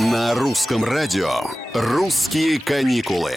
На русском радио «Русские каникулы».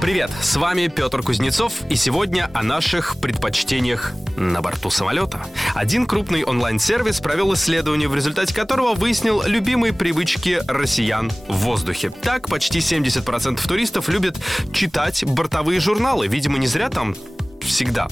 Привет, с вами Петр Кузнецов, и сегодня о наших предпочтениях на борту самолета. Один крупный онлайн-сервис провел исследование, в результате которого выяснил любимые привычки россиян в воздухе. Так, почти 70% туристов любят читать бортовые журналы. Видимо, не зря там всегда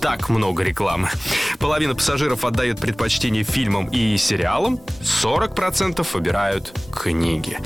так много рекламы. Половина пассажиров отдает предпочтение фильмам и сериалам, 40% выбирают книги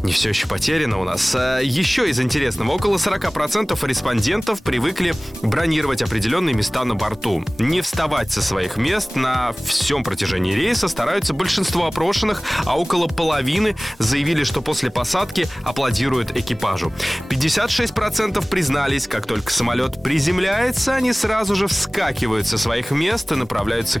не все еще потеряно у нас. А еще из интересного, около 40% респондентов привыкли бронировать определенные места на борту. Не вставать со своих мест на всем протяжении рейса стараются большинство опрошенных, а около половины заявили, что после посадки аплодируют экипажу. 56% признались, как только самолет приземляется, они сразу же вскакивают со своих мест и направляются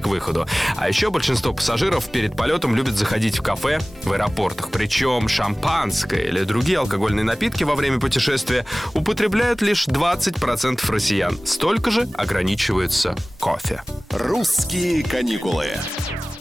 к выходу. А еще большинство пассажиров перед полетом любят заходить в кафе в аэропортах. Причем шампан шампанское или другие алкогольные напитки во время путешествия употребляют лишь 20% россиян. Столько же ограничиваются кофе. Русские каникулы.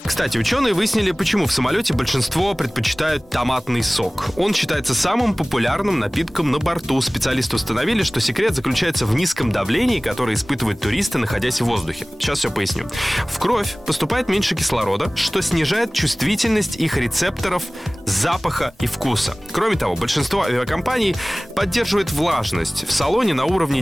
Кстати, ученые выяснили, почему в самолете большинство предпочитают томатный сок. Он считается самым популярным напитком на борту. Специалисты установили, что секрет заключается в низком давлении, которое испытывают туристы, находясь в воздухе. Сейчас все поясню. В кровь поступает меньше кислорода, что снижает чувствительность их рецепторов запаха и вкуса. Кроме того, большинство авиакомпаний поддерживает влажность. В салоне на уровне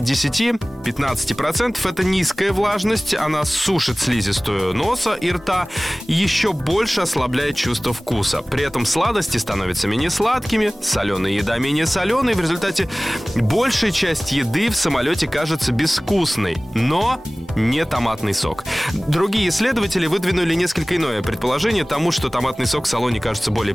10-15% это низкая влажность, она сушит слизистую носа и рта еще больше ослабляет чувство вкуса. При этом сладости становятся менее сладкими, соленая еда менее соленой. В результате большая часть еды в самолете кажется безвкусной, но не томатный сок. Другие исследователи выдвинули несколько иное предположение тому, что томатный сок в салоне кажется более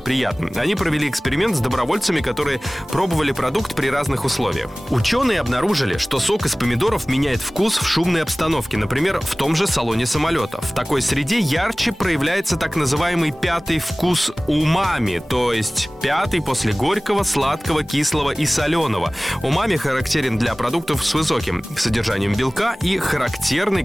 приятным. Они провели эксперимент с добровольцами, которые пробовали продукт при разных условиях. Ученые обнаружили, что сок из помидоров меняет вкус в шумной обстановке, например, в том же салоне самолета. В такой среде ярче проявляется появляется так называемый пятый вкус умами, то есть пятый после горького, сладкого, кислого и соленого. Умами характерен для продуктов с высоким содержанием белка и характерный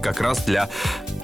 как раз для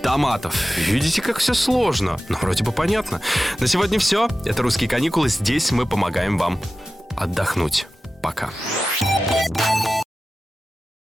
томатов. Видите, как все сложно, но вроде бы понятно. На сегодня все. Это «Русские каникулы». Здесь мы помогаем вам отдохнуть. Пока.